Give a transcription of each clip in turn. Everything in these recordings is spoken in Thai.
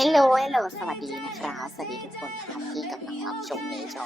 ฮลโหลฮลโหลสวัสดีนะครับ สวัสดีทุกคนนะครับที่กำลังรับชมในจอ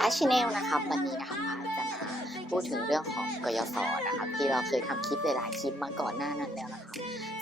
อาชแนลนะครับ วันนี้นะครับจะมาพูดถึงเรื่องของกยศนะครับ ที่เราเคยทำคลิปหลายๆคลิปมาก่อนหน้านั้นแล้วนะครับ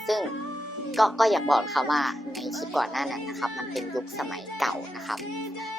ซึ่งก็ก็อยากบอกนะคะว่าในคลิปก่อนหน้านั้นนะครับ มันเป็นยุคสมัยเก่านะครับ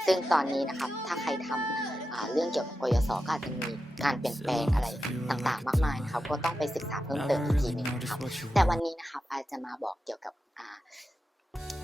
ซึ่งตอนนี้นะครับถ้าใครทำอ่า เรื่องเกี่ยวกับกยศก็อาจจะมีการเปลี่ยนแปลงอะไรต่างๆ มากมายนะครับก็ต้องไปศึกษาเพิ่มเติมอีกทีหนึงนะครับแต่วันนี้นะครับอาจจะมาบอกเกี่ยวกับอ่า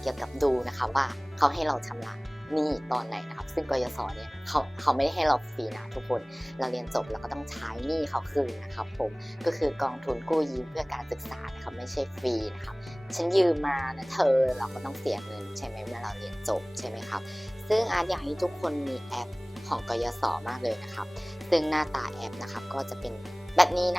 เกี่ยวกับดูนะคะว่าเขาให้เราชำระหนี้ตอนไหนนะครับ ซึ่งกยศเนี่ยเขาเขาไม่ได้ให้เราฟรีนะทุกคนเราเรียนจบเราก็ต้องใช้หนี้เขาคืนนะครับผมก็คือกองทุนกู้ยืมเพื่อการศึกษานะครับไม่ใช่ฟรีนะครับฉันยืมมานะเธอเราก็ต้องเสียเงินใช่ไหมเมื่อเราเรียนจบใช่ไหมครับ ซึ่งอาร์ตอยากให้ทุกคนมีแอป ของกยศมากเลยนะครับ ซึ่งหน้าตาแอปนะครับก็จะเป็นแบบนี้น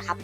ะครับ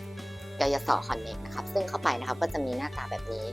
กยศคอนเน็กนะครับ ซึ่งเข้าไปนะครับก็จะมีหน้าตาแบบนี้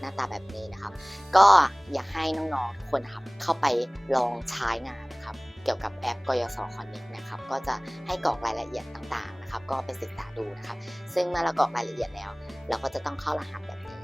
หน้าตาแบบนี้นะครับ ก็อยากให้น้องๆทุกคนนะครับเข้าไปลองใช้งานนะครับ เกี่ยวกับแอปกยศคอนเน็กนะครับ ก็จะให้กรอกรายละเอียดต่างๆนะครับ ก็ไปศึกษาดูนะครับ ซึ่งเมื่อเรากรอกรายละเอียดแล้ว เราก็จะต้องเข้ารหัสแบบนี้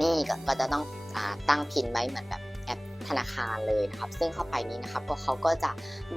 นี่ก็จะต้องอตั้งพินไว้เหมือนแบบ ธนาคารเลยนะครับ ซึ่งเข้าไปนี้นะครับก็เขาก็จะ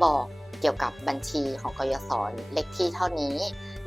บอกเกี่ยวกับบัญชีของกยศเลขที่เท่านี้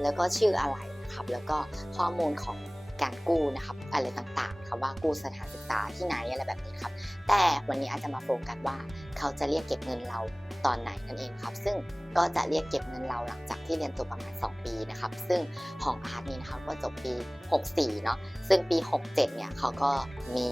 แล้วก็ชื่ออะไรนะครับ แล้วก็ข้อมูลของการกู้นะครับอะไรต่างๆครับว่ากู้สถานศึกษาที่ไหนอะไรแบบนี้ครับ แต่วันนี้อาจจะมาโฟกัสว่าเขาจะเรียกเก็บเงินเราตอนไหนนั่นเองครับ ซึ่งก็จะเรียกเก็บเงินเราหลังจากที่เรียนจบประมาณ 2 ปีนะครับ ซึ่งของอาร์ตนี่นะครับก็จบปี 64 เนาะซึ่งปี 67 เนี่ยเขาก็มี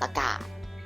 ประกาศ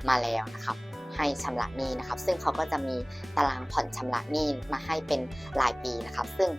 มาแล้วนะครับ ให้ชำระหนี้นะครับ ซึ่งเขาก็จะมีตารางผ่อนชำระหนี้มาให้เป็นรายปีนะครับ ซึ่ง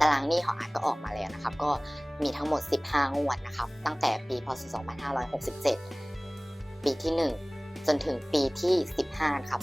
ตารางหนี้ของอาร์ตก็ออกมาแล้วนะครับ ก็มีทั้งหมด 15 งวดนะครับ ตั้งแต่ปีพศ 2567 ปีที่ 1 จนถึงปีที่ 15ครับ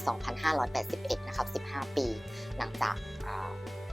2581 นะครับ 15 ปี หลังจาก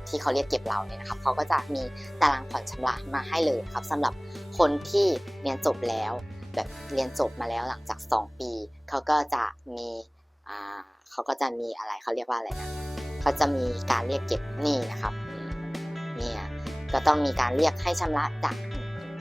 ที่เขาเรียกเก็บเราเนี่ยนะครับ เขาก็จะมีตารางผ่อนชำระมาให้เลยครับสำหรับคนที่เรียนจบแล้ว แบบเรียนจบมาแล้วหลังจาก 2 ปี เขาก็จะมีเขาก็จะมีอะไรเขาเรียกว่าอะไรนะเขาจะมีการเรียกเก็บหนี้นะครับมเนี่ยก็ต้องมีการเรียกให้ชำระจาก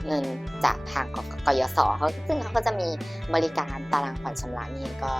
เงินจากทางกกยศเขาซึ่งเขาก็จะมีบริการตารางผ่อนชำระนี้ก็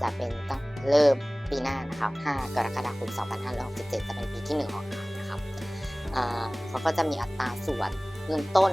จะเป็นตั้งเริ่มปีหน้านะครับ 5 กรกฎาคม 2567 จะเป็นปีที่ 1 ของอานะครับเขาก็จะมีอัตราส่วนเงินต้น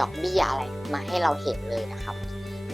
ดอกเบี้ยอะไรมาให้เราเห็นเลยนะครับ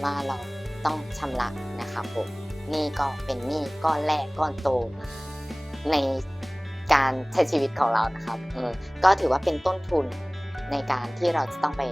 ว่าเราต้องชำระนะครับผมนี่ก็เป็นหนี้ก้อนแรกก้อนโตในการใช้ชีวิตของเรานะครับก็ถือว่าเป็นต้นทุนในการที่เราจะต้องไป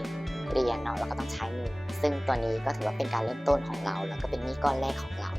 เรียนเนาะเราก็ต้องใช้เงินซึ่งตัวนี้ก็ถือว่าเป็นการเริ่มต้นของเรา แล้วก็เป็นหนี้ก้อนแรกของเรา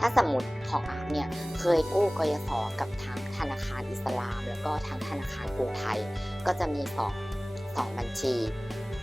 ถ้าสมมติของอาร์ตเนี่ยเคยกู้กยศกับทางธนาคารอิสลาม แล้วก็ทางธนาคารกรุงไทย ก็จะมีสอง สองบัญชี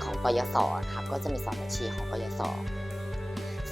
ของกยศครับก็จะมีสองบัญชีของกยศ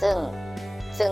ซึ่งซึ่ง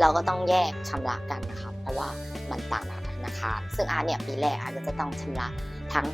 เราก็ต้องแยกชำระกันนะครับ เพราะว่ามันต่างธนาคาร ซึ่งอาเนี่ยปีแรกอาร์ตก็จะต้องชำระทั้ง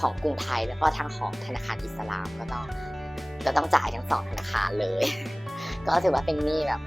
ของกรุงไทย แล้วก็ทั้งของธนาคารอิสลามก็ต้องก็ต้องจ่ายทั้งสองธนาคารเลย ก็ถือว่าเป็นหนี้แบบ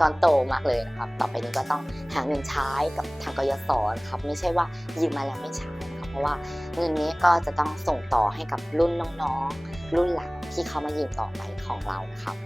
ก้อนโตมากเลยนะครับ ต่อไปนี้ก็ต้องหาเงินใช้กับทางกยศครับ ไม่ใช่ว่ายืมมาแล้วไม่ใช้นะค ราะว่าเงินนี้ก็จะต้องส่งต่อให้กับรุ่นน้องๆ รุ่นหลังที่เขามายืมต่อไปของเรานะครับ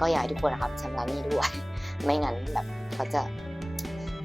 ก็อยากให้ทุกคนนะครับชำระหนี้ด้วย ไม่งั้นแบบเขาจะ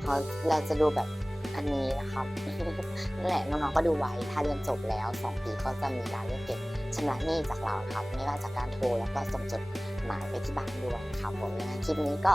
เขาเราจะดูแบบอันนี้นะครับนั่นแหละน้องๆก็ดูไว้ถ้าเรียนจบแล้ว 2 ปีก็จะมีการเรียกเก็บชำระหนี้จากเราครับ ไม่ว่าจากการโทรแล้วก็ส่งจดหมายไปที่บ้านด้วยครับผมยังไงคลิปนี้ก็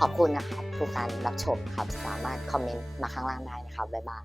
ขอบคุณนะครับทุกการรับชมครับ สามารถคอมเมนต์มาข้างล่างได้นะครับบ๊ายบาย